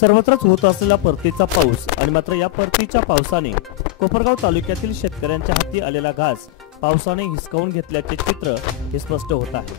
सर्वत्रच होत असलेला परतीचा पाऊस आणि मात्र या परतीच्या पावसाने कोपरगाव तालुक्यातील शेतकऱ्यांच्या हाती आलेला घास पावसाने हिसकावून घेतल्याचे चित्र हे स्पष्ट होत आहे.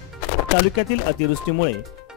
तालुक्यातील अतिवृष्टीमुळे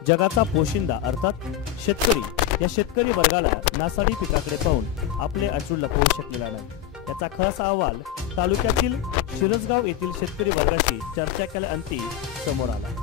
जगाचा पोशिंदा अर्थात शेतकरी या शेतकरी वर्गाला नासाडी पिकाकडे पाहून आपले अश्रू लपवू शकलेला नाही. याचा खास अहवाल तालुक्यातील शिरसगाव येथील शेतकरी वर्गाशी चर्चा केल्याअंती समोर आला.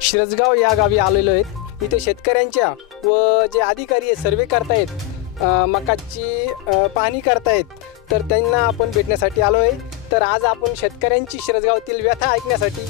शिरसगाव या गावी आलेलो आहेत. इथे शेतकऱ्यांच्या व जे अधिकारी आहेत सर्वे करतायत मकाची पाहणी करतायत तर त्यांना आपण भेटण्यासाठी आलो आहे तर आज आपण शेतकऱ्यांची शिरसगावातील व्यथा ऐकण्यासाठी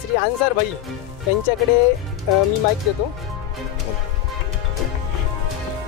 श्री अन्सार भाई यांच्याकडे मी माहीत देतो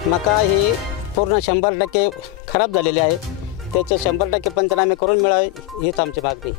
मका ही पूर्ण शंभर टक्के खराब झालेली आहे. त्याचे शंभर टक्के पंचनामे करून मिळावे हीच आमची मागणी.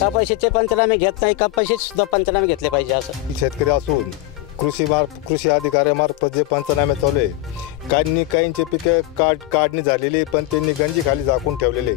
कपाशीचे पंचनामे घेत नाही कपाशीत सुद्धा पंचनामे घेतले पाहिजे असं? शेतकरी असून कृषी मार्फ कृषी अधिकाऱ्यामार्फत जे पंचनामे चालू आहे काढणी काहींचे पिके काढ काढणी झालेली पण त्यांनी गंजी खाली झाकून ठेवलेले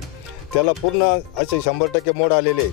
त्याला पूर्ण असे शंभर टक्के मोड आलेले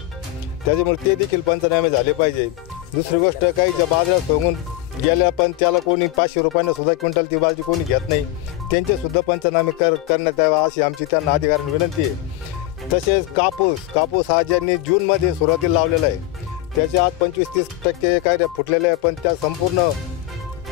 त्याच्यामुळे ते देखील पंचनामे झाले पाहिजे. दुसरी गोष्ट काहीच्या बाजारात सोंगून गेल्या पण त्याला कोणी पाचशे रुपयानं सुद्धा क्विंटल ती बाजरी कोणी घेत नाही. त्यांचे सुद्धा पंचनामे कर करण्यात यावा अशी आमची त्यांना अधिकाऱ्यांना विनंती आहे. तसेच कापूस कापूस हा ज्यांनी जूनमध्ये सुरुवातीला लावलेला आहे त्याच्या आत पंचवीस तीस टक्के काय फुटलेले आहे पण त्या संपूर्ण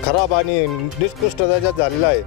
खराब आणि निष्कृष्ट दर्जात झालेला आहे.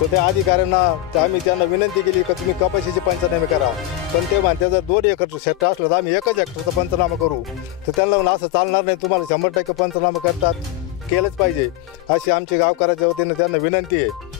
तर त्या अधिकाऱ्यांना तर आम्ही त्यांना विनंती केली की तुम्ही कपाशीचे पंचनामे करा. पण ते म्हणते जर दोन एकर क्षेत्र असलं तर आम्ही एकच हेक्टरचा पंचनामा करू. तर त्यांना असं चालणार नाही तुम्हाला शंभर टक्के पंचनामा करतात केलंच पाहिजे अशी आमची गावकऱ्याच्या वतीनं त्यांना विनंती आहे.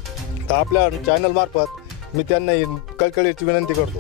तर आपल्या चॅनलमार्फत मी त्यांना कळकळीची विनंती करतो.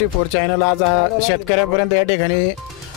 टी फोर चॅनल आज हा शेतकऱ्यापर्यंत या ठिकाणी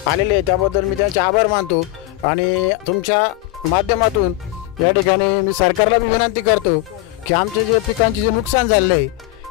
आलेले आहे त्याबद्दल मी त्यांचे आभार मानतो आणि तुमच्या माध्यमातून या ठिकाणी मी सरकारला बी विनंती करतो की आमचे जे पिकांचे जे नुकसान झालेलं आहे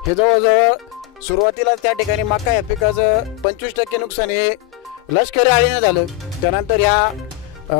हे जवळजवळ सुरुवातीला त्या ठिकाणी मका या पिकाचं पंचवीस टक्के नुकसान हे लष्करी आळीनं झालं. त्यानंतर या अ,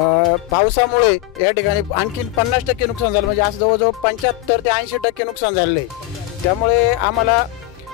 पावसामुळे या ठिकाणी आणखीन पन्नास टक्के नुकसान झालं. म्हणजे आज जवळजवळ पंच्याहत्तर ते ऐंशी टक्के नुकसान झालेलं आहे. त्यामुळे आम्हाला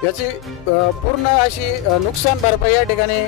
याची अ, पूर्ण अशी अ, नुकसान भरपाई या ठिकाणी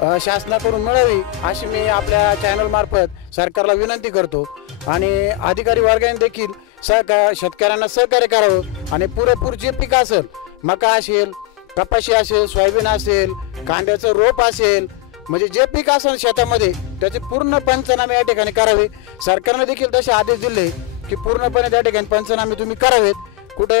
अ, शासनाकडून मिळावी अशी मी आपल्या चॅनलमार्फत सरकारला विनंती करतो. आणि अधिकारी वर्गाने देखील सहका शेतकऱ्यांना सहकार्य करावं आणि पुरेपूर जे पीक असेल मका असेल कपाशी असेल सोयाबीन असेल कांद्याचं रोप असेल म्हणजे जे पीक असेल शेतामध्ये त्याचे पूर्ण पंचनामे या ठिकाणी करावे. सरकारने देखील तसे आदेश दिले की पूर्णपणे त्या ठिकाणी पंचनामे तुम्ही करावेत. कुठेही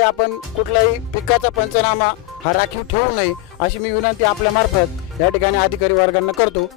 आपण कुठलाही पिकाचा पंचनामा हा राखीव ठेवू नये अशी मी विनंती आपल्यामार्फत या ठिकाणी अधिकारी वर्गांना करतो.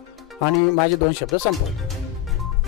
आणि माझे दोन शब्द संपवले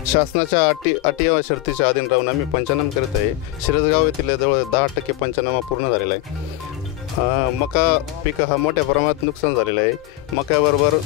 शासनाच्या अटी अटी व शर्तीच्या अधीन राहून आम्ही पंचनामा करत आहे. शिरसगाव येथील जवळ दहा टक्के पंचनामा पूर्ण झालेला आहे. मका पीक हा मोठ्या प्रमाणात नुकसान झालेलं आहे. मक्याबरोबर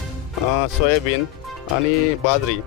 सोयाबीन आणि बाजरी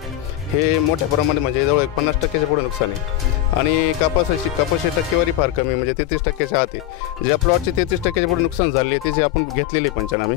हे मोठ्या प्रमाणात म्हणजे जवळ एक पन्नास टक्क्याच्या पुढे नुकसान आहे. आणि कापासाची कपाशी टक्केवारी फार कमी म्हणजे तेहतीस टक्क्याच्या आत आहे. ज्या प्लॉटचे तेहतीस टक्क्याच्या पुढे नुकसान झाले त्याचे आपण घेतलेले पंचनामे.